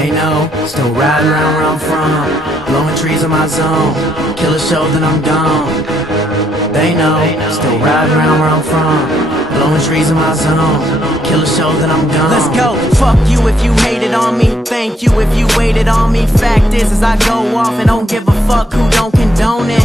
They know, still riding around where I'm from. Blowing trees in my zone. Kill a show, then I'm gone. They know, still riding around where I'm from. Blowing trees in my zone. Kill a show, then I'm gone. Let's go. Fuck you if you hated on me. Thank you if you waited on me. Fact is, as I go off and don't give a fuck who don't condone it.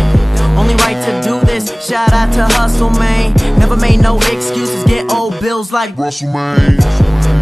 Only right to do this. Shout out to Hustle, man. Never made no excuses. Get old bills like Russell, man.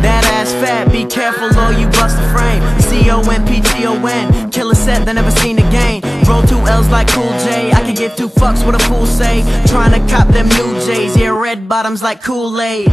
That ass fat. Be careful or you bust the frame. C O M P T O N. Kill a set that never seen again. Roll two L's like Cool J. I can get two fucks what a fool say. Trying to cop them new J's. Yeah, red bottoms like Kool Aid.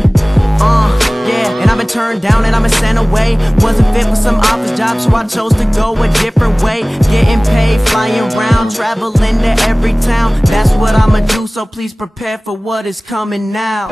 Uh, yeah, and I've been turned down and I've been sent away. Wasn't fit for some office job, so I chose to go a different way. Getting paid, flying around, traveling to every town. That's what I'ma do, so please prepare for what is coming now.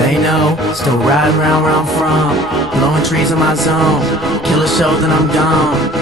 They know, still riding around where I'm from. Blowing trees in my zone. Killer show, then I'm gone.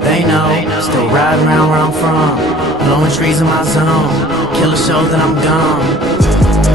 They know, still riding around where I'm from. Blowing trees in my zone. Killer show, then I'm gone.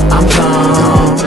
I'm gone.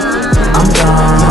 I'm gone.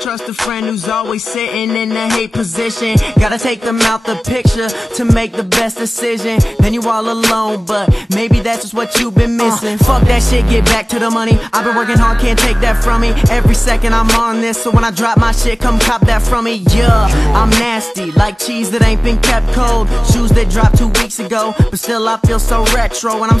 Trust a friend who's always sitting in a hate position. Gotta take them out the picture to make the best decision. Then you all alone, but maybe that's just what you've been missing. Uh. fuck that shit, get back to the money. I've been working hard, can't take that from me. Every second I'm on this, so when I drop my shit, come cop that from me. Yeah, I'm nasty, like cheese that ain't been kept cold. Shoes that dropped two weeks ago, but still I feel so retro. And I'm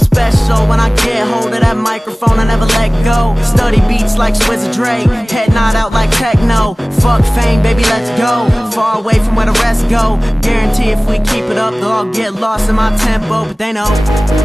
special when I get hold of that microphone, I never let go. Study beats like Swizz Dre, head nod out like techno. Fuck fame, baby, let's go. Far away from where the rest go. Guarantee if we keep it up, they'll all get lost in my tempo, but they know.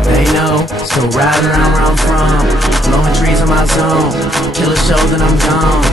They know, still riding around where I'm from. Blowing trees in my zone. Kill a show, then I'm gone.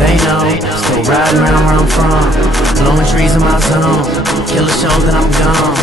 They know, still riding around where I'm from. Blowing trees in my zone. Kill a show, then I'm gone.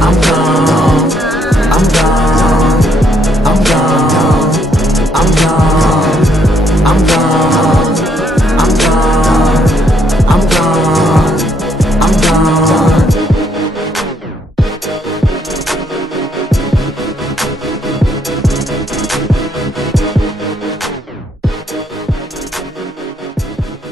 I'm gone. I'm gone. I'm gone. I'm gone.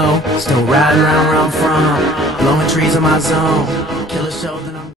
Know, still riding around where I'm from. Blowing trees in my zone. Kill a show, then I'm